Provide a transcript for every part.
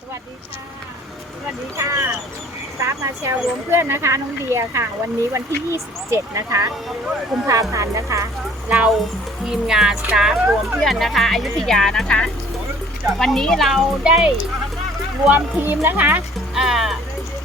สวัสดีค่ะ สวัสดีค่ะสตาฟมาแชร์รวมเพื่อนนะคะ น้องเดียค่ะ วันนี้วันที่ 27 นะคะ กุมภาพันธ์นะคะ เราทีมงานสตาฟรวมเพื่อนนะคะอยุธยานะคะ วันนี้เราได้รวมทีมนะคะอ่า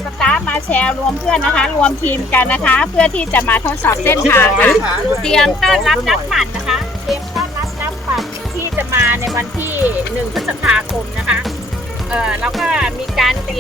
สตาฟมาแชร์รวมเพื่อนนะคะ รวมทีมกันนะคะ เพื่อที่จะมาทดสอบเส้นทางค่ะเตรียมต้อนรับนักปั่นนะคะ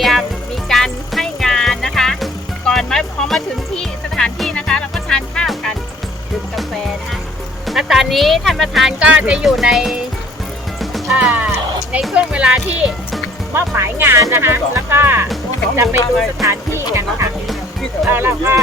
รียม มีการให้งานนะคะ ก่อนมาพอมาถึงที่สถานที่นะคะ เราก็ทานข้าวกันดื่มกาแฟนะคะและตอนนี้ท่านประธานก็จะอยู่ในอ่าในช่วงเวลาที่มอบหมายงานนะคะ แล้วก็จะไปดูสถานที่กันนะคะแล้วเราก็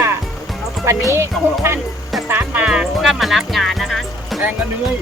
วันนี้ทุกท่านสตาร์ทมาก็มารับงานนะคะแทงกันเนื้อย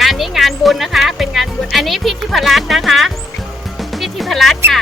งานนี้งานบุญนะคะ เป็นงานบุญ อันนี้พี่ทิพรัตน์นะคะ พี่ทิพรัตน์ค่ะ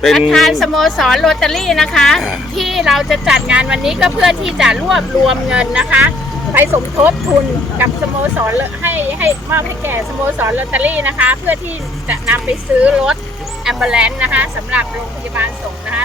เป็นประธานสโมสรโรตารี่นะคะ อ่า ที่เราจะจัดงานวันนี้ก็เพื่อที่จะรวบรวมเงินนะคะ ไปสมทบทุนกับสโมสรให้ให้มอบให้แก่สโมสรโรตารี่นะคะ เพื่อที่จะนำไปซื้อรถแอมบูเลนนะคะสำหรับโรงพยาบาลสงฆ์นะคะ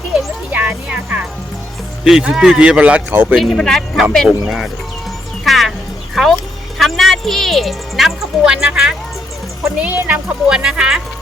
ที่อยุธยาเนี่ยค่ะพี่พี่ธีรรัตน์เขาเป็นพี่ธีรรัตน์เขาเป็น นำพงหน้าด้วย ค่ะเขาทำหน้าที่นำขบวนนะคะ คนนี้นำขบวนนะคะพี่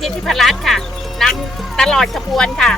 ทิพรัตน์ค่ะนำตลอดขบวนค่ะ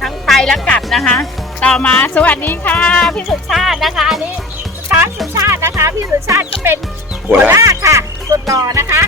ทั้งไปและกลับนะคะ ต่อมาสวัสดีค่ะ พี่สุชาตินะคะอันนี้สตาฟสุชาตินะคะ พี่สุชาติก็เป็นหัวหัวหหน้าน้าค่ะ สุดหล่อนะคะ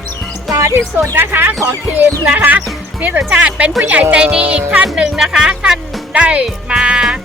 หล่อที่สุดนะคะของทีมนะคะ พี่สุชาติเป็นผู้ใหญ่ใจดีอีกท่านหนึ่งนะคะ ท่านได้มา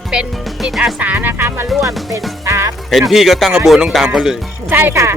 เป็นจิตอาสานะคะมาร่วมเป็นสตาฟเห็นพี่ก็ตั้งขบวนต้องตามเขาเลย ใช่ค่ะ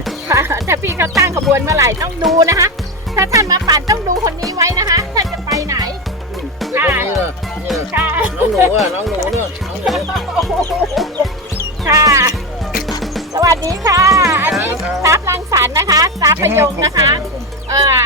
ถ้าพี่เขาตั้งขบวนเมื่อไหร่ต้องดูนะคะ ถ้าท่านมาปั่นต้องดูคนนี้ไว้นะคะ ท่านจะไปไหนนี่คนนี้นะนี่นะค่ะน้องหนูอะน้องหนูเนี่ยน้องหนูค่ะ สวัสดีค่ะ อันนี้ทรัพย์รังสรรค์นะคะทรัพย์ประยงนะคะเอ่อ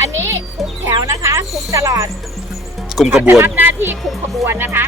อันนี้คุมแถวนะคะคุมตลอดกลุ่มขบวนจะรับหน้าที่คุมขบวนนะคะ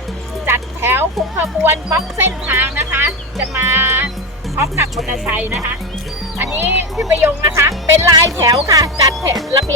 จัดแถวคุมขบวนบล็อกเส้นทางนะคะ จะมาพร้อมกับมอเตอร์ไซค์นะคะ อันนี้พี่ประยงนะคะ เป็นลายแถวค่ะ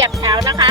จัดแถวระเบียบแถวนะคะ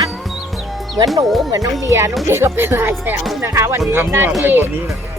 เหมือนหนูเหมือนน้องเดียน้องเดียก็เป็นลายแถวนะคะ วันนี้หน้าที่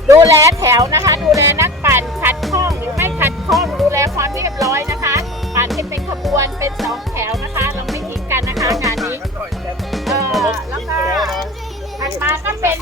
ดูแลแถวนะคะ ดูแลนักปั่นขัดข้องหรือไม่ขัดข้องดูแลความเรียบร้อยนะคะ ปั่นให้เป็นขบวนเป็นสองแถวนะคะ เราไม่ทิ้งกันนะคะงานนี้เออแล้วก็ถัดมาก็เป็น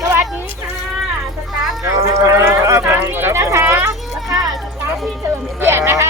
สวัสดีค่ะสตาฟนะคะสตาฟนี้นะคะแล้วก็สตาฟที่เฉลิมเกียรตินะคะ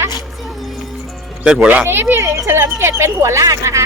เส้นหัวลากอันนี้พี่เฉลิมเกียรติเป็นหัวลากนะคะ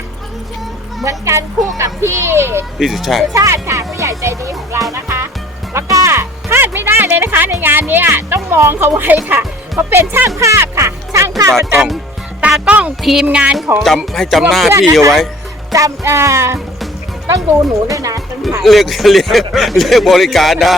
เหมือนกันคู่กับพี่พี่สุชาติ สุชาติค่ะผู้ใหญ่ใจดีของเรานะคะ แล้วก็พลาดไม่ได้เลยนะคะ ในงานเนี้ยต้องมองเขาไว้ค่ะเขาเป็นช่างภาพค่ะ ช่างภาพประจำตากล้องทีมงานของจำให้จำหน้าพี่เอาไว้ จำอ่าต้องดูหนูด้วยนะต้องถ่ายเรียกเรียกเรียกบริการได้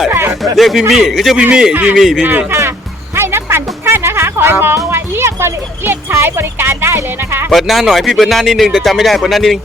เรียกพี่มี่ก็ชื่อพี่มี่พี่มี่พี่มี่ ค่ะ ให้นักปั่นทุกท่านนะคะคอยมองเอาไว้เรียกบริเรียกใช้บริการได้ เลยนะคะเปิดหน้าหน่อยพี่เปิดหน้านิดนึงแต่จำไม่ได้เปิดหน้านิดนึง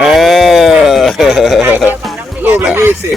เออรูปละยี่สิบ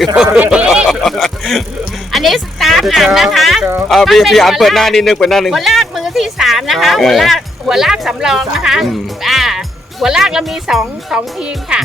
อันนี้สตาฟอ่านนะคะเอาพี่พี่อ่านเปิดหน้านิดนึงเปิดหน้านึงหัวลากมือที่สามนะคะเออหัวลากหัวลากสำรองนะคะอืมอ่าหัวลากเรามีสองสองทีมค่ะ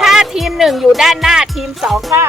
ถ้าทีมหนึ่งอยู่ด้านหน้าทีมสองก็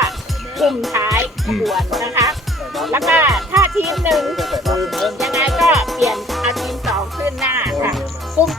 กลุ่มท้ายขบวนนะคะ แล้วก็ถ้าทีมหนึ่งยังไง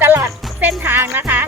ลุ่มตลอดเส้นทางนะคะ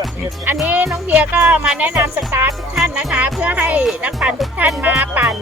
อันนี้น้องเบียก็มาแนะนำสตาฟทุกท่านนะคะ เพื่อให้นักปั่นทุกท่านมาปั่น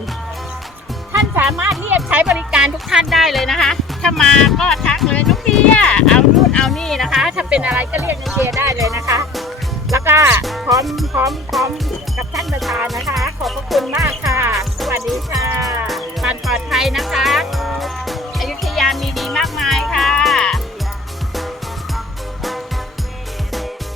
ท่านสามารถเรียกใช้บริการทุกท่านได้เลยนะคะ ถ้ามาก็ทักเลยน้องเบียเอานู่นเอานี่นะคะ ถ้าเป็นอะไรก็เรียกน้องเบียได้เลยนะคะ แล้วก็พร้อมพร้อมพร้อมกับท่านประธานนะคะ ขอบพระคุณมากค่ะ สวัสดีค่ะปั่นปลอดภัย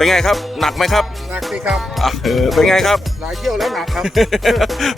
เป็นไงครับ หนักไหมครับหนักสิครับอะเออเป็นไงครับ หลายเที่ยวแล้วหนักครับ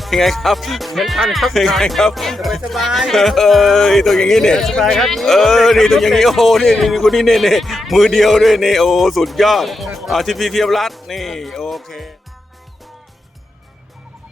เป็นไงครับ เหมือนกันครับเป็นไงครับ สบายสบายเออตัวอย่างนี้เนี่ย สบายครับ เออ นี่ตัวอย่างนี้ โอ้โห นี่นี่คนนี้เนี่ยนี่มือเดียวด้วยนี่โอ้ สุดยอดอ่าที่พี่เทียบรัดนี่ โอเค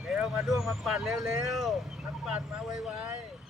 เร็วมาด้วงมาปั่นเร็วๆนักปั่นมาไวๆ